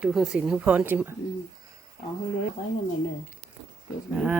ธุคุณสินคุณพรจิมอืมเอาให้รวยไปยังไงเนอะสา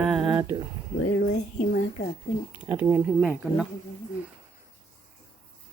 ธุรวยรวยให้มากะขึ้นเอาแต่เงินให้แม่ก่อนเนาะ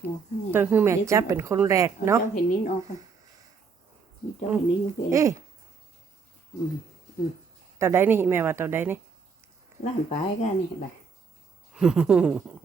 โอ้ต้องแม่จับเป็นคนแรกเนาะเจ้าเห็นนิ้นออกกันเจ้าเห็นนิ้นอยู่เพื่อนเอ๊ะอืมอืมต่าใดนี่แม่ว่าต่าใดนี่ล้านปลายกันนี่แบบ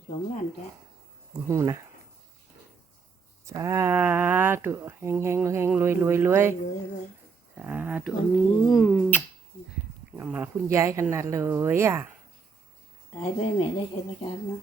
สองล้านแกโอ้โหนะสาธุเฮงเฮงเฮงรวยรวยรวย รวยรวยสาธุอืมเอามาคุณยายขนาดเลยอะ ตายไปแม่ได้ใช้ประจำเนาะ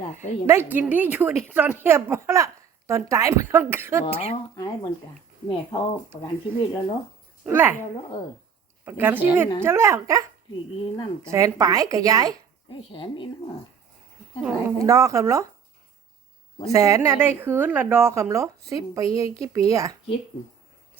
หลับไปยังได้กินดีอยู่ดีตอนเนี้ยพอละตอนตายไม่ต้องเกิดบ่อายบนกะแม่เขาประกันชีวิตแล้วเนาะแหละแล้วเนาะเออประกันชีวิตจะแล้วกะที่ดีนั่นกะแสนปลายกับยายได้แสนนี่เนาะดอกคำโลแสนน่ะได้คืนละดอกคำโลสิบปีกี่ปีอะคิด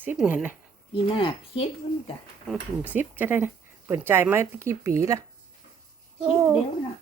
สิบเห็นไหมอีหน้าคิดมันกะสิบจะได้นะเปิดใจไหมกี่ปีละคิดเดียวนะ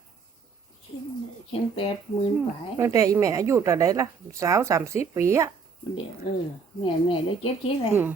คิดเชียงแปดหมื่นไปตั้งแต่อีแม่อายุแต่าใดละสาวสามสิบปีอะเดี๋ยวเออแม่แม่ได้เจ็ดคิดเลยอืม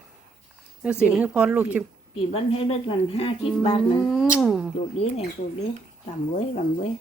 แล้วสินคือพรลูกจิมกี่บันให้เลิกมันห้าคิดบาทนะอืมจุดนี้เนี่ยจุดนี้ลำเว้ยลำเว้ย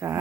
สา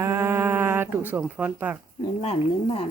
ธุสมพรปากเงินล้านเงินล้าน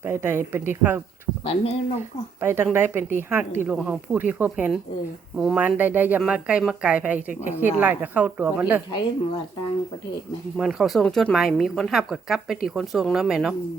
ไปแต่เป็นที่เฝ้าฝันเงินลงก็ ไปทางใดเป็นที่ฮักที่หลวงของผู้ที่พบเห็น เออหมู่มันใดๆอย่ามาใกล้มาไกลไปจะคิดไล่กับเข้าตัวมันเด้อ ใช้มาต่างประเทศนะเหมือนเขาส่งจดหมายมีคนทับกับกลับไปที่คนส่งเนาะแม่เนาะอืม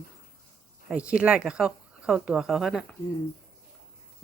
ให้คิดไล่กับเข้าเข้าตัวเขาเขาน่ะอืม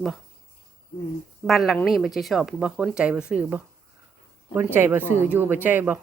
บ่อืมบ้านหลังนี้มันจะชอบบ่คนใจบ่ซื่อบ่คนใจบ่ซื่ออยู่บ่ใจบ่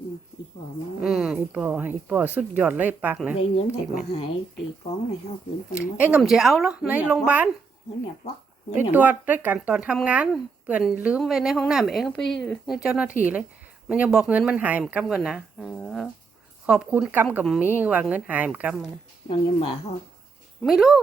อืมอีกพอมาอืมอีปออีปอสุดยอดเลยปากนะได้เงินแต่ก็หายตีฟ้องในเฮาคืนไปหมดเอ็งก็มนจะเอาเหรอในโรงพยาบาลเงินเนี่ยป๊อกไปตรวจด้วยกันตอนทำงานเปื่อนลืมไว้ในห้องน้ำเองไปให้เจ้าหน้าที่เลย มันยังบอกเงินมันหายเหมือนกันก่อนนะเออขอบคุณกำกับมีว่าเงินหายเหมือนกันนะยังยังมาเฮาไม่รู้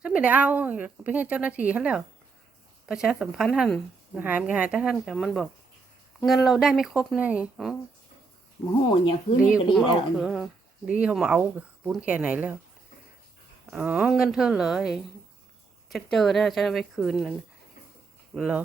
ฉันไม่ได้เอาไปให้เจ้าหน้าที่เขาแล้วประชาสัมพันธ์ท่านหายมันหายแต่ท่านกับมันบอก เงินเราได้ไม่ครบแน่อ๋อโมโหอย่างพื้นดีนี่ก็เขาดีมาแล้เอาวเออดีเขามาเอาปุ้นแค่ไหนแล้ว อ๋อเงินเธอเลยฉันเจอนะฉันเอาไปคืนนั่นเหรอ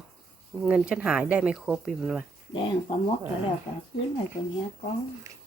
เงินฉันหายได้ไม่ครบอีกมันว่าแดงปลาหมกก็แล้วก็คืนไปตัวเนี้ยก้อง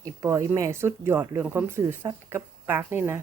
อีปออีแม่สุดยอดเรื่องความสื่อสัตย์กับปากนี่นะ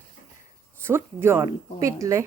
สุดยอดปิดเลย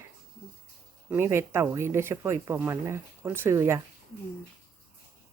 มีไปเต่าให้โดยเฉพาะอีปอมันนะคนสื่ออย่าอืม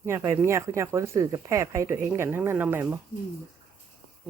เนี่ยไปเนี่ยคุณยาคนสื่อกับแพร่ภัยตัวเองกันทั้งนั้นเอาแม่นบ่อืม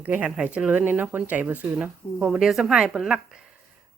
เคยหันไผเจริญในเนาะคนใจบ่ซื่อเนาะผมเดียวสำหายเปิ้นลัก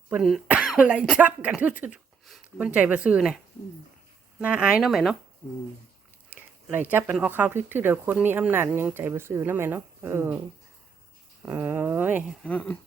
เปิ้นไล่จับกันทุกๆคนใจบ่ซื่อเนี่ยอืมน่าอายเนาะแม่เนาะอืมไล่จับกันเอาเข้าที่ที่เดียวคนมีอำนาจยังใจบ่ซื่อเนาะแม่เนาะเออเอ้ย